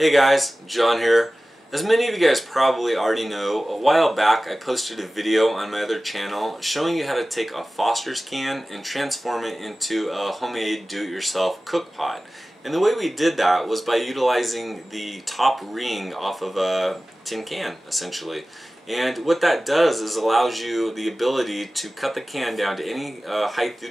Hey guys, John here. As many of you guys probably already know, a while back I posted a video on my other channel showing you how to take a Foster's can and transform it into a homemade do-it-yourself cook pot. And the way we did that was by utilizing the top ring off of a tin can, essentially. And what that does is allows you the ability to cut the can down to any uh, height you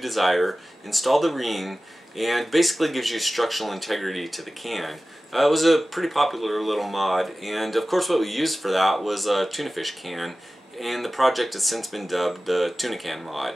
desire, install the ring, and basically gives you structural integrity to the can. Uh, it was a pretty popular little mod, and of course what we used for that was a tuna fish can, and the project has since been dubbed the Tuna Can mod.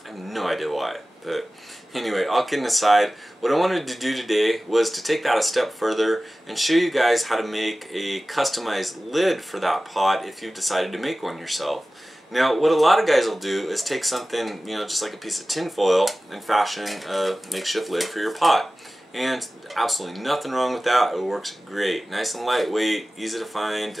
I have no idea why, but anyway, all kidding aside, what I wanted to do today was to take that a step further and show you guys how to make a customized lid for that pot if you've decided to make one yourself. Now, what a lot of guys will do is take something, you know, just like a piece of tin foil and fashion a makeshift lid for your pot. And absolutely nothing wrong with that. It works great. Nice and lightweight, easy to find.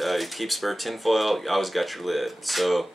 Uh, you keep spare tin foil, you always got your lid. So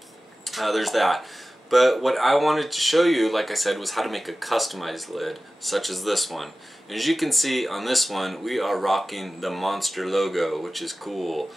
uh, there's that. But what I wanted to show you, like I said, was how to make a customized lid, such as this one. As you can see on this one, we are rocking the Monster logo, which is cool.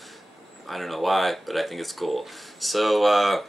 I don't know why, but I think it's cool. So, uh,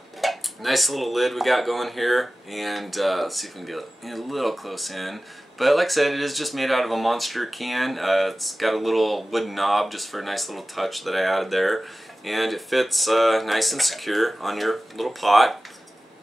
nice little lid we got going here. And uh, let's see if we can get a little close in. But like I said, it is just made out of a monster can. Uh, it's got a little wooden knob just for a nice little touch that I added there. And it fits uh, nice and secure on your little pot.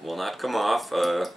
Will not come off. Uh,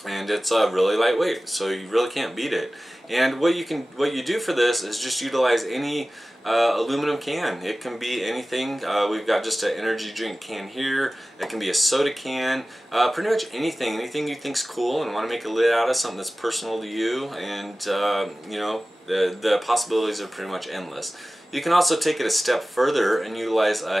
and it's uh, really lightweight, so you really can't beat it. And what you can, what you do for this is just utilize any uh, aluminum can. It can be anything. Uh, we've got just an energy drink can here. It can be a soda can. Uh, pretty much anything. Anything you think's cool and want to make a lid out of, something that's personal to you. And, uh, you know, the, the possibilities are pretty much endless. You can also take it a step further and utilize a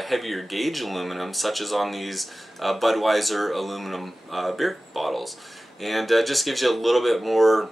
heavier gauge aluminum, such as on these uh, Budweiser aluminum uh, beer bottles. And just gives you a little bit more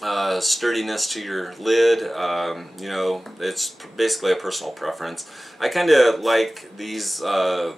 uh, sturdiness to your lid. Um, you know, it's basically a personal preference. I kind of like these uh,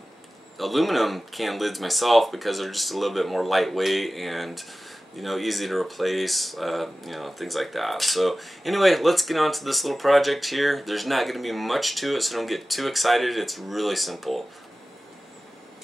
aluminum can lids myself because they're just a little bit more lightweight and you know easy to replace uh, you know things like that so anyway let's get on to this little project here there's not going to be much to it so don't get too excited it's really simple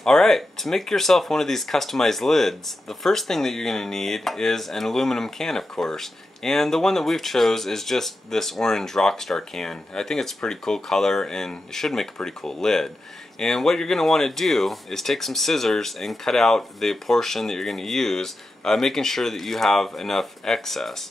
Alright, to make yourself one of these customized lids, the first thing that you're going to need is an aluminum can of course. And the one that we've chose is just this orange Rockstar can. I think it's a pretty cool color and it should make a pretty cool lid. And what you're going to want to do is take some scissors and cut out the portion that you're going to use, uh, making sure that you have enough excess.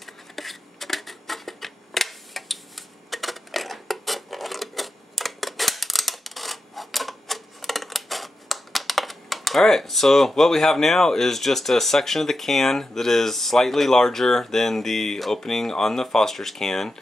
Alright, so what we have now is just a section of the can that is slightly larger than the opening on the Foster's can.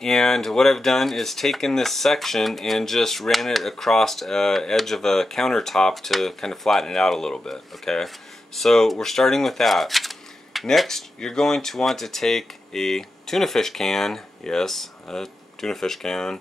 And what I've done is taken this section and just ran it across the uh, edge of a countertop to kind of flatten it out a little bit, okay? So we're starting with that. Next, you're going to want to take a tuna fish can, yes, a tuna fish can,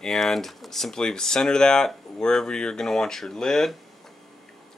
and simply center that wherever you're going to want your lid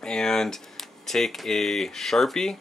and take a Sharpie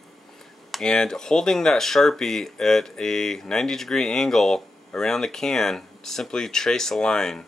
and holding that Sharpie at a 90 degree angle around the can simply trace a line.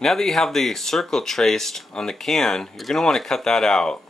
Now that you have the circle traced on the can you're going to want to cut that out.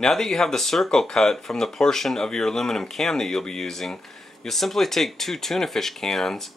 Now that you have the circle cut from the portion of your aluminum can that you'll be using, you'll simply take two tuna fish cans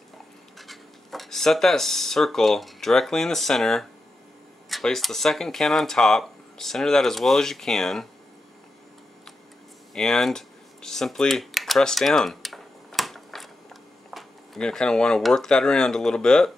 Set that circle directly in the center. Place the second can on top. Center that as well as you can. And simply press down. You're going to kind of want to work that around a little bit.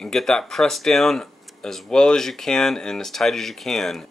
And get that pressed down as well as you can and as tight as you can.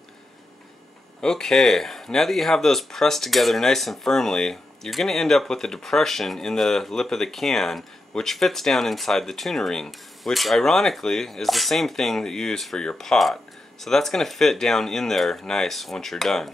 Okay, now that you have those pressed together nice and firmly, you're going to end up with a depression in the lip of the can which fits down inside the tuner ring, which ironically is the same thing that you use for your pot. So that's going to fit down in there nice once you're done.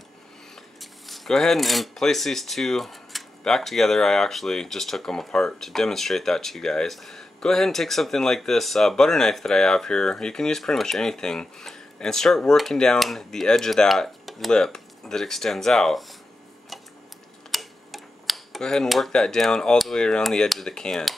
Go ahead and place these two back together. I actually just took them apart to demonstrate that to you guys. Go ahead and take something like this uh, butter knife that I have here. You can use pretty much anything. And start working down the edge of that lip that extends out. go ahead and work that down all the way around the edge of the can.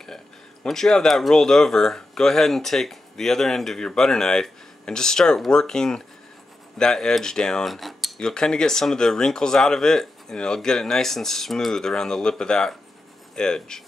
Okay. Once you have that rolled over, go ahead and take the other end of your butter knife and just start working that edge down. You'll kind of get some of the wrinkles out of it and it'll get it nice and smooth around the lip of that edge.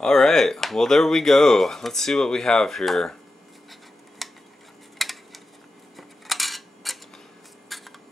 Alright, well there we go. Let's see what we have here.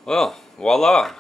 Well, voila.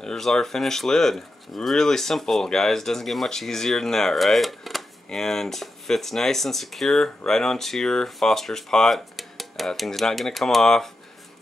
There's our finished lid. Really simple, guys. Doesn't get much easier than that, right? And fits nice and secure right onto your Foster's pot. Uh, thing's not going to come off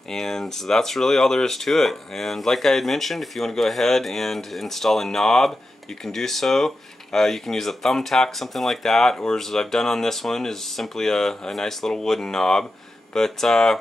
and that's really all there is to it and like I had mentioned if you want to go ahead and install a knob you can do so uh, you can use a thumbtack something like that or as I've done on this one is simply a, a nice little wooden knob but uh,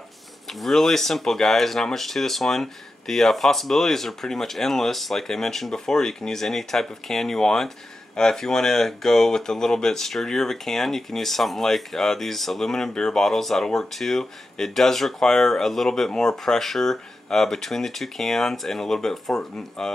really simple guys not much to this one the uh, possibilities are pretty much endless like I mentioned before you can use any type of can you want uh, if you want to go with a little bit sturdier of a can, you can use something like uh, these aluminum beer bottles. That'll work too. It does require a little bit more pressure uh, between the two cans and a little bit for,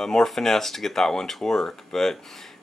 more finesse to get that one to work. But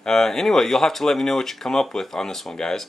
uh, anyway, you'll have to let me know what you come up with on this one, guys.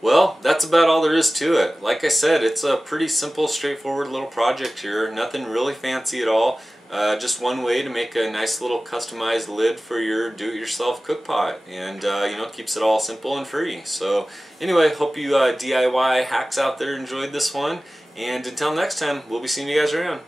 Well, that's about all there is to it. Like I said, it's a pretty simple, straightforward little project here. Nothing really fancy at all. Uh, just one way to make a nice little customized lid for your do-it-yourself cook pot and uh, you know keeps it all simple and free so anyway hope you uh, DIY hacks out there enjoyed this one and until next time we'll be seeing you guys around